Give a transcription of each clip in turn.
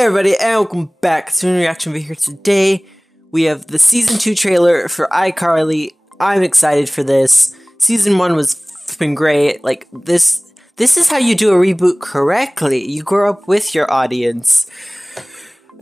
Hey everybody, and welcome back to a reaction video here today. We have the season 2 trailer for iCarly. I'm excited for this. Season 1 was flipping great. Like, this this is how you do a reboot correctly. You grow up with your audience.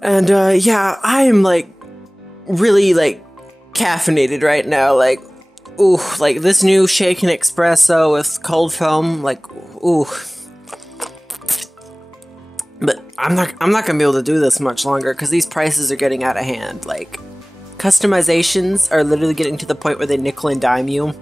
And, uh, yeah, I'm, like, really, like, caffeinated right now. Like, ooh, like, this new shaken espresso with cold foam, like, ooh. But I'm not I'm not gonna be able to do this much longer because these prices are getting out of hand. Like customizations are literally getting to the point where they nickel and dime you.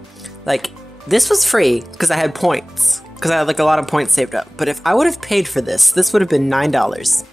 Like this was free because I had points because I had like a lot of points saved up. But if I would have paid for this, this would have been nine dollars.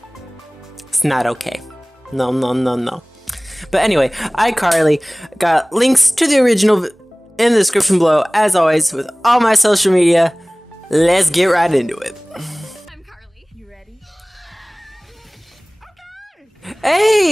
It's not okay. No, no, no, no. But anyway, iCarly got links to the original in the description below, as always, with all my social media. Let's get right into it.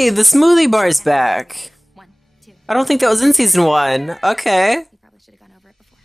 Hey, the smoothie bar's back. One, two. I don't think that was in season one. Okay. You probably should have gone over it before.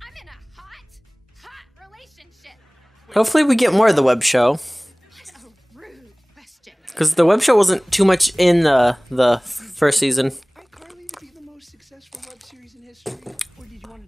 I'm in a hot, hot. Hopefully we get more of the web show. Because the web show wasn't too much in the the first season.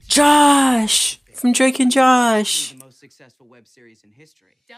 Josh from Drake and Josh. The most successful web series in history. Duh.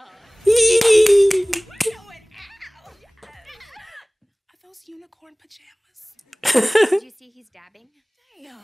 Unicorn pajamas. Did you see he's dabbing? Damn.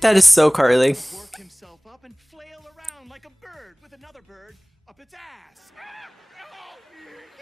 That is so Carly. Work himself up and flail around like a bird with another bird up its ass.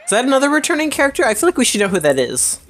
Is that another returning character? I feel like we should know who that is.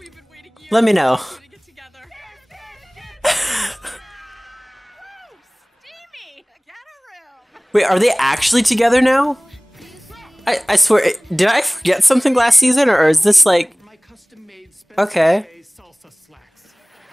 Let me know. Wait, are they actually together now? I, I swear, did I forget something last season, or is this like Okay.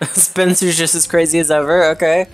Spencer's just as crazy as ever, okay.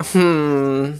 Hmm.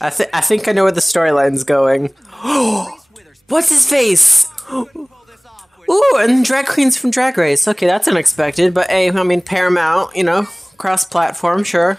I think I think I know where the storyline's going. What's his face? Ooh, and drag queens from Drag Race. Okay, that's unexpected, but hey, I mean Paramount, you know, cross-platform, sure.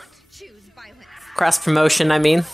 Cross promotion, I mean.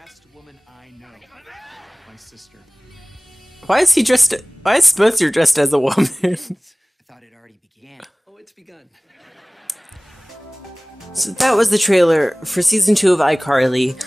Best woman I know, my sister. Why is he dressed? Why is Spencer dressed as a woman? I thought it already began. Oh, it's begun. So that was the trailer for season two of iCarly.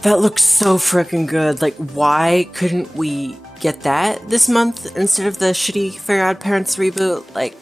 That looks so freaking good. Like, why couldn't we get that this month instead of the shitty Fairly Odd Parents reboot? Like,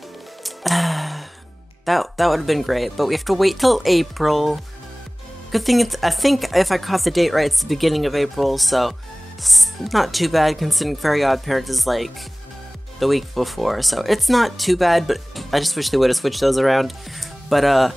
uh, that that would have been great. But we have to wait till April. Good thing it's, I think if I caught the date right, it's the beginning of April, so it's not too bad considering Fairly Odd Parents is like the week before, so it's not too bad, but I just wish they would have switched those around. But, uh,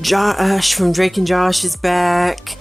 Josh from Drake and Josh is back.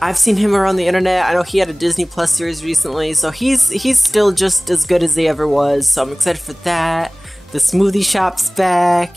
I've seen him around the internet. I know he had a Disney Plus series recently, so he's he's still just as good as he ever was. So I'm excited for that. The smoothie shop's back.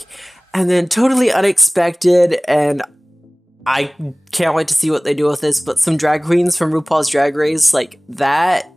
And then totally unexpected, and I can't wait to see what they do with this, but some drag queens from RuPaul's Drag Race, like, that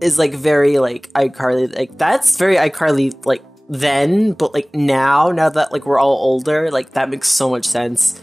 is, like, very, like, iCarly, like, that's very iCarly, like, then, but, like, now, now that, like, we're all older, like, that makes so much sense.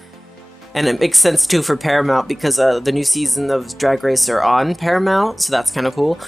And it makes sense, too, for Paramount, because uh, the new season of Drag Race are on Paramount, so that's kind of cool.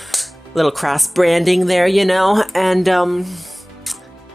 Little cross branding there, you know? And, um,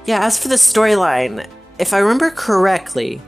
yeah, as for the storyline, if I remember correctly,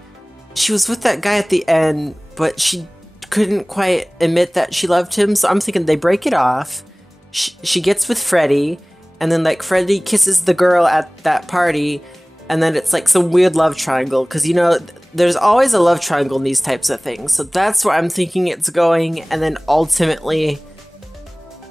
she was with that guy at the end, but she couldn't quite admit that she loved him. So I'm thinking they break it off. She, she gets with Freddie, and then like Freddie kisses the girl at that party, and then it's like some weird love triangle. Because you know, there's always a love triangle in these types of things. So that's where I'm thinking it's going. And then ultimately,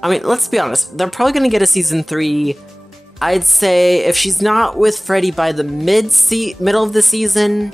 I mean, let's be honest, they're probably going to get a season three I'd say if she's not with Freddie by the mid middle of the season,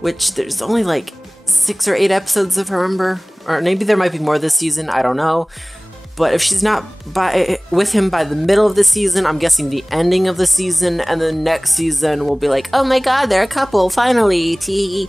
which there's only like six or eight episodes if I remember, or maybe there might be more this season, I don't know. But if she's not by with him by the middle of the season, I'm guessing the ending of the season, and the next season will be like, oh my god, they're a couple, finally, T.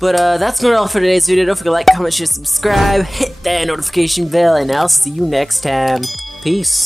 But uh, that's to all for today's video. Don't forget to like, comment, share, subscribe, hit that notification bell, and I'll see you next time. Peace.